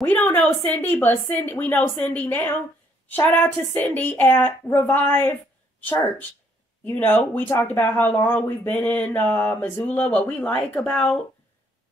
We don't know Cindy, but Cindy, we know Cindy now. Shout out to Cindy at Revive Church. You know, we talked about how long we've been in uh, Missoula, what we like about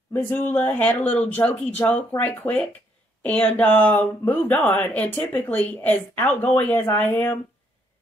Missoula, had a little jokey joke right quick, and uh, moved on. And typically, as outgoing as I am,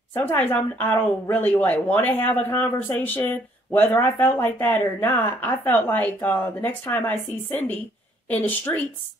sometimes I'm I don't really like want to have a conversation. Whether I felt like that or not, I felt like uh, the next time I see Cindy in the streets,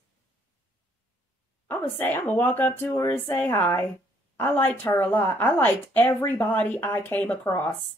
I'm gonna say I'm gonna walk up to her and say hi. I liked her a lot. I liked everybody I came across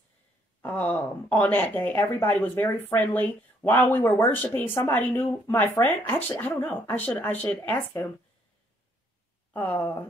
um, on that day. Everybody was very friendly. While we were worshiping, somebody knew my friend. Actually, I don't know. I should I should ask him. Uh,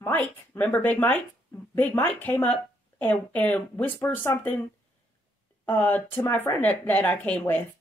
Mike, remember Big Mike? Big Mike came up and and whispered something uh, to my friend that, that I came with.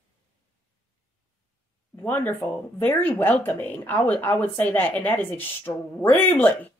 Wonderful, very welcoming. I would I would say that, and that is extremely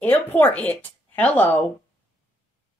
important. Hello,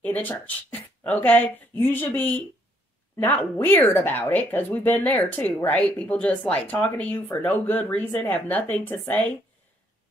in a church. okay, you should be not weird about it because we've been there too, right? People just like talking to you for no good reason, have nothing to say.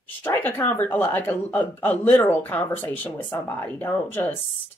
Strike a convert like a, a, a literal conversation with somebody. Don't just.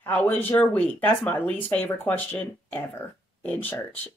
How was your week? That's my least favorite question ever in church.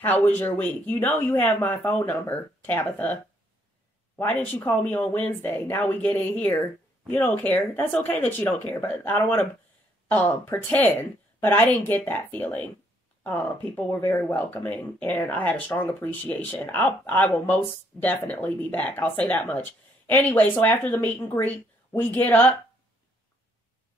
How was your week? You know you have my phone number, Tabitha. Why didn't you call me on Wednesday? Now we get in here. You don't care. That's okay that you don't care, but I don't want to um, pretend. But I didn't get that feeling. Uh, people were very welcoming, and I had a strong appreciation. I'll, I will most definitely be back. I'll say that much. Anyway, so after the meet and greet, we get up